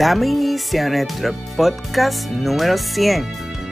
Damos inicio a nuestro podcast número 100,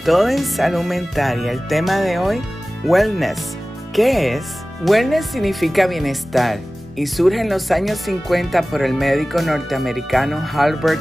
todo en salud mental y el tema de hoy, wellness. ¿Qué es? Wellness significa bienestar y surge en los años 50 por el médico norteamericano Albert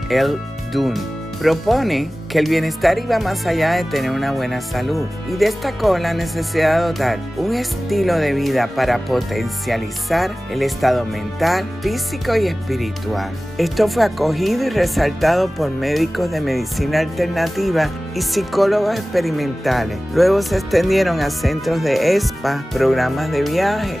L. Dunn Propone que el bienestar iba más allá de tener una buena salud y destacó la necesidad de dotar un estilo de vida para potencializar el estado mental, físico y espiritual. Esto fue acogido y resaltado por médicos de medicina alternativa y psicólogos experimentales. Luego se extendieron a centros de ESPA, programas de viaje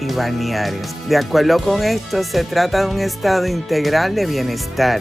y balnearios. De acuerdo con esto, se trata de un estado integral de bienestar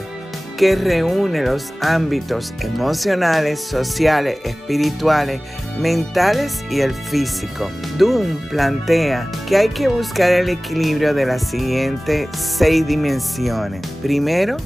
que reúne los ámbitos emocionales, sociales, espirituales, mentales y el físico. Dunn plantea que hay que buscar el equilibrio de las siguientes seis dimensiones. Primero,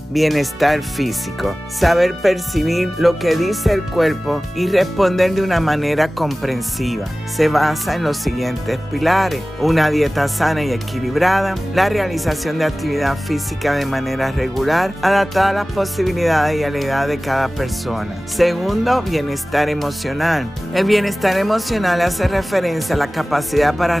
bienestar físico, saber percibir lo que dice el cuerpo y responder de una manera comprensiva. Se basa en los siguientes pilares, una dieta sana y equilibrada, la realización de actividad física de manera regular, adaptada a las posibilidades y a la edad de cada persona. Segundo, bienestar emocional. El bienestar emocional hace referencia a la capacidad para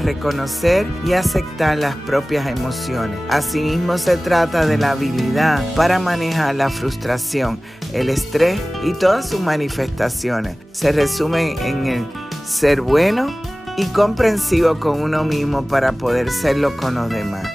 reconocer y aceptar las propias emociones. Asimismo, se trata de la habilidad para maneja la frustración, el estrés y todas sus manifestaciones. Se resumen en el ser bueno y comprensivo con uno mismo para poder serlo con los demás.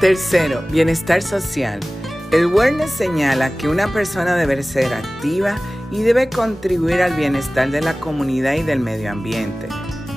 Tercero, bienestar social. El wellness señala que una persona debe ser activa y debe contribuir al bienestar de la comunidad y del medio ambiente.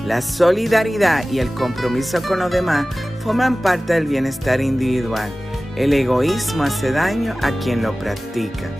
La solidaridad y el compromiso con los demás forman parte del bienestar individual. El egoísmo hace daño a quien lo practica.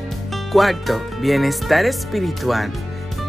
Cuarto, bienestar espiritual.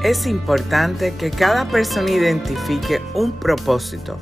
Es importante que cada persona identifique un propósito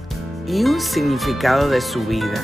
y un significado de su vida.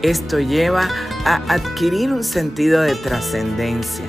Esto lleva a adquirir un sentido de trascendencia.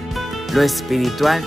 Lo espiritual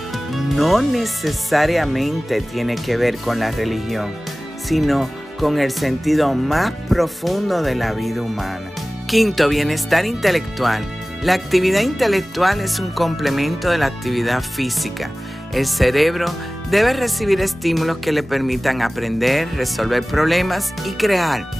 no necesariamente tiene que ver con la religión, sino con el sentido más profundo de la vida humana. Quinto, bienestar intelectual. La actividad intelectual es un complemento de la actividad física. El cerebro debe recibir estímulos que le permitan aprender, resolver problemas y crear.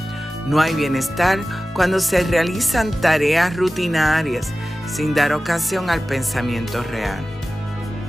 No hay bienestar cuando se realizan tareas rutinarias sin dar ocasión al pensamiento real.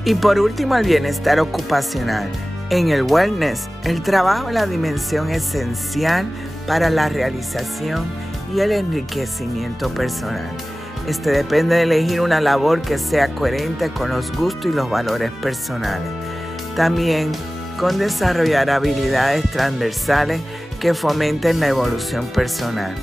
Y por último, el bienestar ocupacional. En el wellness, el trabajo es la dimensión esencial para la realización y el enriquecimiento personal. Este depende de elegir una labor que sea coherente con los gustos y los valores personales. También con desarrollar habilidades transversales que fomenten la evolución personal.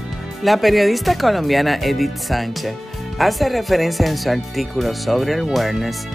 La periodista colombiana Edith Sánchez hace referencia en su artículo sobre el wellness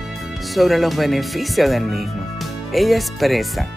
sobre los beneficios del mismo. Ella expresa,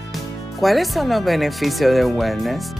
¿cuáles son los beneficios del wellness?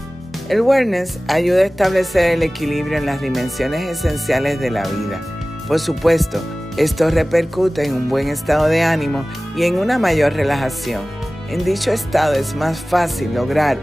El wellness ayuda a establecer el equilibrio en las dimensiones esenciales de la vida. Por supuesto, esto repercute en un buen estado de ánimo y en una mayor relajación. En dicho estado es más fácil lograr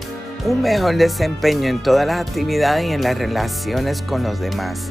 un mejor desempeño en todas las actividades y en las relaciones con los demás.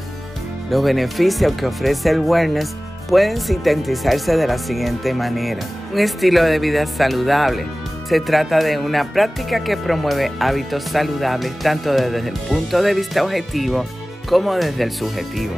Los beneficios que ofrece el wellness pueden sintetizarse de la siguiente manera. Un estilo de vida saludable, se trata de una práctica que promueve hábitos saludables tanto desde el punto de vista objetivo como desde el subjetivo.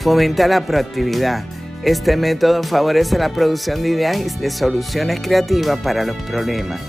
Fomenta la proactividad. Este método favorece la producción de ideas y de soluciones creativas para los problemas.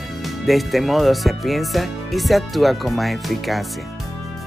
De este modo se piensa y se actúa con más eficacia.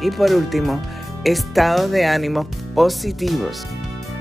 Y por último, estados de ánimo positivos.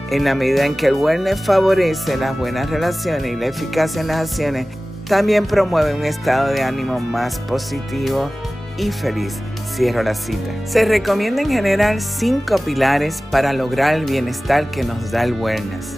En la medida en que el wellness favorece las buenas relaciones y la eficacia en las acciones, también promueve un estado de ánimo más positivo y feliz. Cierro la cita. Se recomienda en general cinco pilares para lograr el bienestar que nos da el wellness.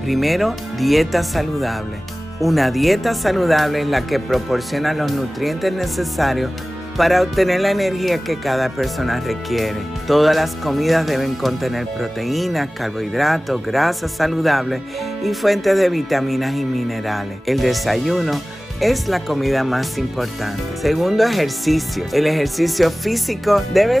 Primero, dieta saludable. Una dieta saludable es la que proporciona los nutrientes necesarios para obtener la energía que cada persona requiere. Todas las comidas deben contener proteínas, carbohidratos, grasas saludables y fuentes de vitaminas y minerales. El desayuno es la comida más importante. Segundo, ejercicio. El ejercicio físico debe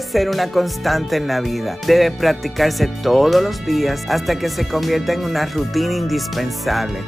ser una constante en la vida. Debe practicarse todos los días hasta que se convierta en una rutina indispensable.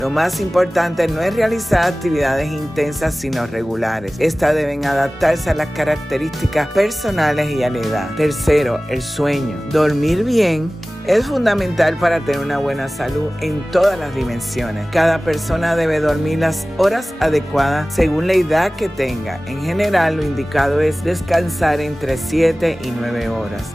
Lo más importante no es realizar actividades intensas sino regulares. Estas deben adaptarse a las características personales y a la edad. Tercero, el sueño. Dormir bien es fundamental para tener una buena salud en todas las dimensiones. Cada persona debe dormir las horas adecuadas según la edad que tenga. En general, lo indicado es descansar entre 7 y 9 horas.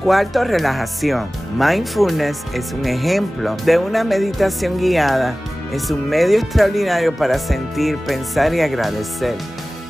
Cuarto, relajación. Mindfulness es un ejemplo de una meditación guiada es un medio extraordinario para sentir, pensar y agradecer.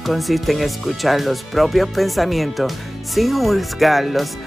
Consiste en escuchar los propios pensamientos sin juzgarlos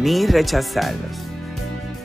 ni rechazarlos.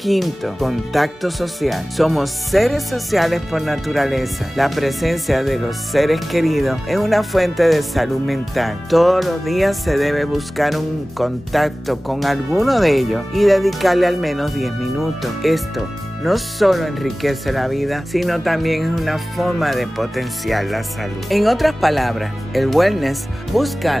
Quinto, contacto social. Somos seres sociales por naturaleza. La presencia de los seres queridos es una fuente de salud mental. Todos los días se debe buscar un contacto con alguno de ellos y dedicarle al menos 10 minutos. Esto no solo enriquece la vida, sino también es una forma de potenciar la salud. En otras palabras, el wellness busca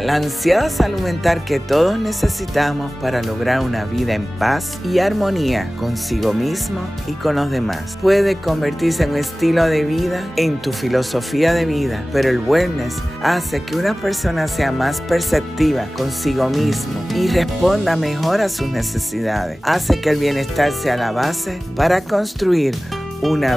la ansiada salud mental que todos necesitamos para lograr una vida en paz y armonía consigo mismo y con los demás. Puede convertirse en un estilo de vida, en tu filosofía de vida, pero el wellness hace que una persona sea más perceptiva consigo mismo y responda mejor a sus necesidades. Hace que el bienestar sea la base para construir una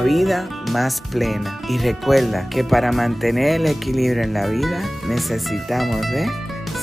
vida más plena. Y recuerda que para mantener el equilibrio en la vida necesitamos de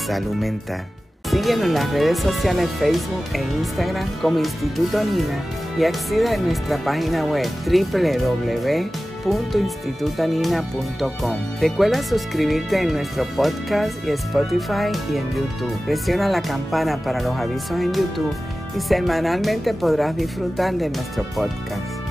salud mental. Síguenos en las redes sociales Facebook e Instagram como Instituto Nina y acceda a nuestra página web www.institutonina.com. Recuerda suscribirte en nuestro podcast y Spotify y en YouTube. Presiona la campana para los avisos en YouTube y semanalmente podrás disfrutar de nuestro podcast.